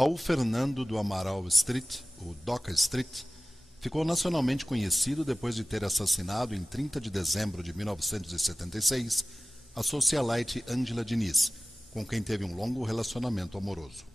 Raul Fernando do Amaral Street, o Doca Street, ficou nacionalmente conhecido depois de ter assassinado em 30 de dezembro de 1976 a socialite Ângela Diniz, com quem teve um longo relacionamento amoroso.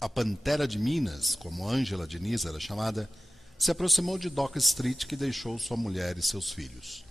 A Pantera de Minas, como Ângela Diniz era chamada, se aproximou de Doc Street, que deixou sua mulher e seus filhos.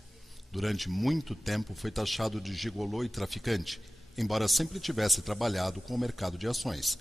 Durante muito tempo foi taxado de gigolô e traficante, embora sempre tivesse trabalhado com o mercado de ações,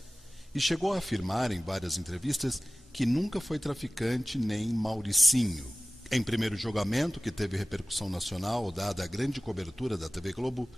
e chegou a afirmar em várias entrevistas que nunca foi traficante nem mauricinho. Em primeiro julgamento, que teve repercussão nacional, dada a grande cobertura da TV Globo,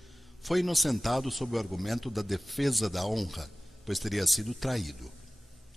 foi inocentado sob o argumento da defesa da honra, pois teria sido traído.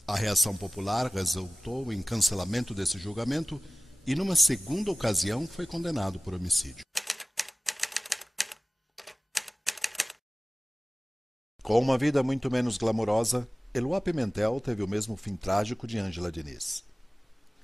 A reação popular resultou em cancelamento desse julgamento e, numa segunda ocasião, foi condenado por homicídio. Com uma vida muito menos glamourosa, Eloá Pimentel teve o mesmo fim trágico de Ângela Diniz.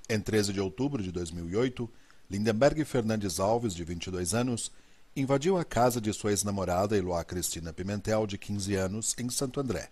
Em 13 de outubro de 2008, Lindenberg Fernandes Alves, de 22 anos, invadiu a casa de sua ex-namorada Eloá Cristina Pimentel, de 15 anos, em Santo André.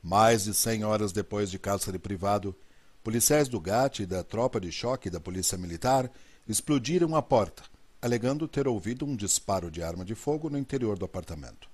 Mais de 100 horas depois de cárcere privado, policiais do GAT e da tropa de choque da Polícia Militar explodiram a porta, alegando ter ouvido um disparo de arma de fogo no interior do apartamento.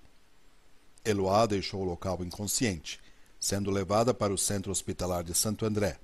Eloá deixou o local inconsciente, sendo levada para o centro hospitalar de Santo André.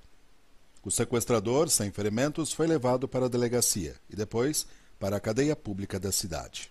O sequestrador, sem ferimentos, foi levado para a delegacia e depois para a cadeia pública da cidade.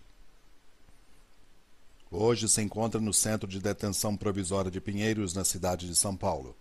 Hoje se encontra no Centro de Detenção Provisória de Pinheiros, na cidade de São Paulo.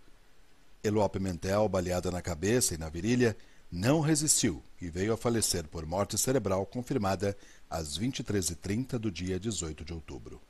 Eloá Pimentel, baleada na cabeça e na virilha, não resistiu e veio a falecer por morte cerebral confirmada às 23h30 do dia 18 de outubro.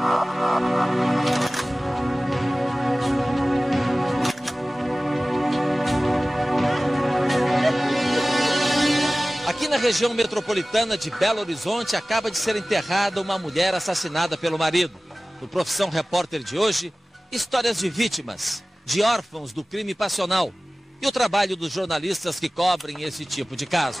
Aqui na região metropolitana de Belo Horizonte acaba de ser enterrada uma mulher assassinada pelo marido. No Profissão Repórter de hoje, histórias de vítimas, de órfãos do crime passional e o trabalho dos jornalistas que cobrem esse tipo de caso.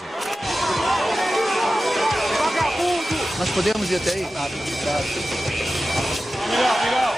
Nós podemos ir até aí? Miguel, Miguel.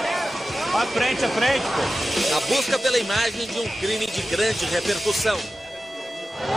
À frente, à frente, pô. A busca pela imagem de um crime de grande repercussão.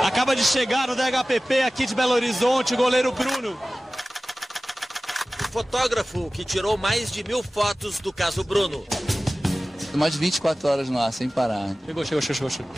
Acaba de chegar no DHPP aqui de Belo Horizonte o goleiro Bruno. O fotógrafo que tirou mais de mil fotos do caso Bruno. Mais de 24 horas no ar, sem parar. Chegou, chegou, chegou, chegou.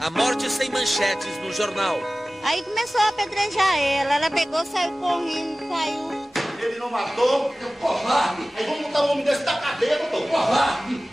A morte sem manchetes no jornal. Aí começou a apedrejar ela, ela pegou, saiu correndo, saiu. Ele não matou, eu covarde. Aí vamos botar o homem desse da cadeia, doutor. Covarde.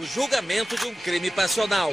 O julgamento de um crime passional.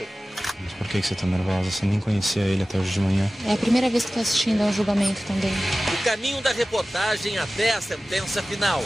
Mas por que você tá nervosa? Você nem conhecia ele até hoje de manhã. É a primeira vez que tô assistindo ao julgamento também. O caminho da reportagem até a sentença final.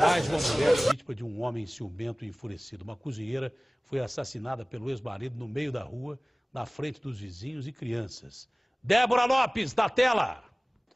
Mais uma mulher vítima de um homem ciumento e enfurecido. Uma cozinheira foi assassinada pelo ex-marido no meio da rua, na frente dos vizinhos e crianças. Débora Lopes, da tela!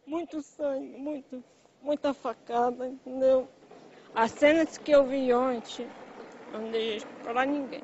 Muito sangue, muito, muita facada, entendeu? As cenas que eu vi ontem, não deixo pra ninguém.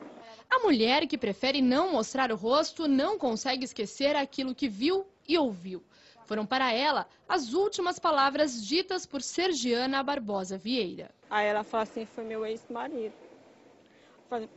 A mulher que prefere não mostrar o rosto não consegue esquecer aquilo que viu e ouviu. Foram para ela as últimas palavras ditas por Sergiana Barbosa Vieira. Aí ela fala assim, foi meu ex-marido.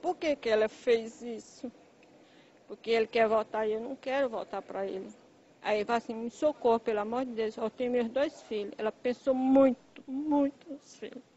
Por que, que ela fez isso? Porque ele quer voltar e eu não quero voltar para ele. Aí ele fala assim, me socorro, pelo amor de Deus, eu tenho meus dois filhos. Ela pensou muito, muito nos filhos.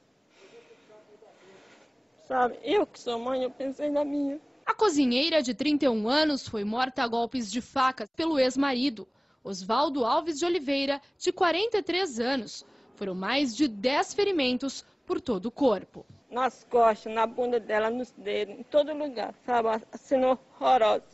Sabe, eu que sou mãe, eu pensei na minha. A cozinheira de 31 anos foi morta a golpes de facas pelo ex-marido. Oswaldo Alves de Oliveira, de 43 anos. Foram mais de 10 ferimentos por todo o corpo. Nas costas, na bunda dela, nos dedos, em todo lugar, sabe? Assim, horrorosa.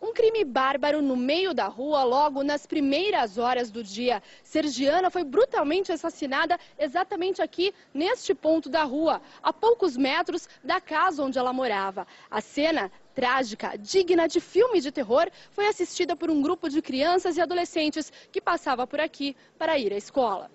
Um crime bárbaro no meio da rua, logo nas primeiras horas do dia. Sergiana foi brutalmente assassinada exatamente aqui, neste ponto da rua, a poucos metros da casa onde ela morava. A cena trágica, digna de filme de terror, foi assistida por um grupo de crianças e adolescentes que passava por aqui para ir à escola.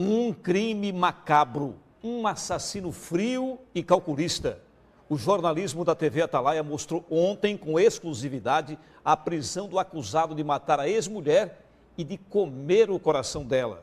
Um crime macabro, um assassino frio e calculista. O jornalismo da TV Atalaia mostrou ontem, com exclusividade, a prisão do acusado de matar a ex-mulher e de comer o coração dela.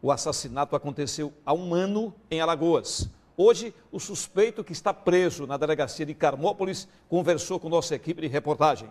O assassinato aconteceu há um ano em Alagoas. Hoje, o suspeito que está preso na delegacia de Carmópolis conversou com nossa equipe de reportagem.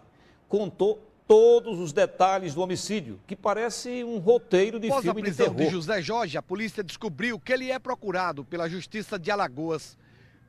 Contou todos os detalhes do homicídio, que parece um roteiro de Após filme a de prisão terror. de José Jorge, a polícia descobriu que ele é procurado pela Justiça de Alagoas.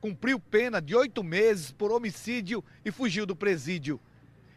Cumpriu pena de oito meses por homicídio e fugiu do presídio.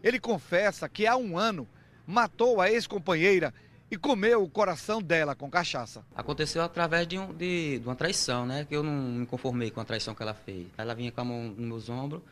Ele confessa que há um ano matou a ex-companheira e comeu o coração dela com cachaça. Aconteceu através de, um, de, de uma traição, né? Que eu não me conformei com a traição que ela fez. Ela vinha com a mão nos meus ombros,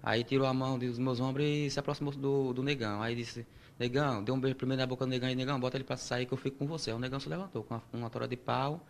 aí tirou a mão dos meus ombros e se aproximou do, do negão. Aí disse, negão, deu um beijo primeiro na boca do negão e negão, bota ele pra sair que eu fico com você. O negão se levantou com uma, uma tora de pau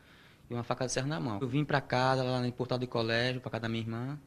e uma faca de serra na mão. Eu vim pra casa, lá em Portal de Colégio, pra casa da minha irmã.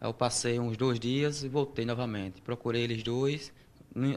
Aí eu passei uns dois dias e voltei novamente. Procurei eles dois.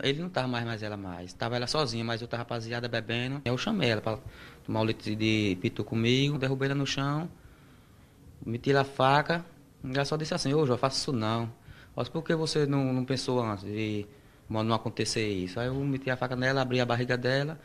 Ele não tava mais, mais ela mais. Tava ela sozinha, mas outra rapaziada bebendo. Eu chamei ela para tomar o leite de pitu comigo. Derrubei ela no chão. Meti a faca. Ela só disse assim, ô João, faça isso não. Mas por que você não, não pensou antes de não acontecer isso? Aí eu meti a faca nela, abri a barriga dela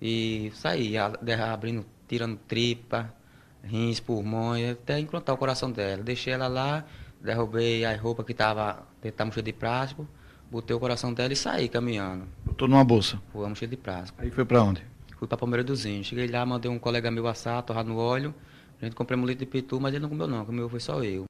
e saí, abrindo, tirando tripa, rins, pulmões, até encontrar o coração dela. Deixei ela lá, derrubei a roupa que estava dentro da mochila de plástico, botei o coração dela e saí caminhando. Tô numa bolsa. Foi a mochila de plástico. Aí foi pra onde? Fui pra Palmeira dos Índios. Cheguei lá, mandei um colega meu assar, torrar no óleo. A gente comprou um litro de pitu, mas ele não comeu não, comeu foi só eu.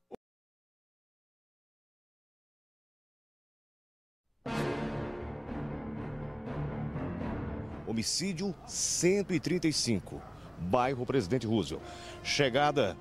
Homicídio 135, bairro Presidente Roosevelt. Chegada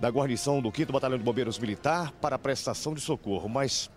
da guarnição do 5 Batalhão de Bombeiros Militar para a prestação de socorro, mas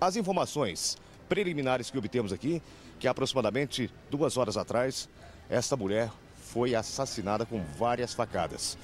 as informações preliminares que obtemos aqui, que aproximadamente duas horas atrás, esta mulher foi assassinada com várias facadas.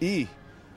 E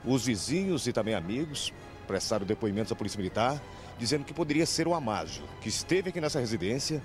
os vizinhos e também amigos prestaram depoimentos à Polícia Militar, dizendo que poderia ser o Amásio, que esteve aqui nessa residência,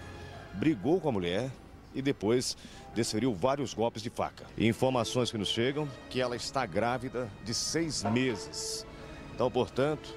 brigou com a mulher e depois desferiu vários golpes de faca. Informações que nos chegam que ela está grávida de seis meses. Então, portanto,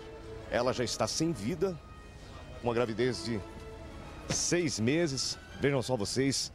ela já está sem vida, uma gravidez de seis meses. Vejam só vocês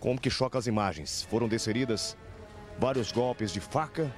como que choca as imagens. Foram desferidas vários golpes de faca,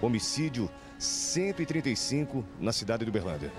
homicídio 135 na cidade de Uberlândia.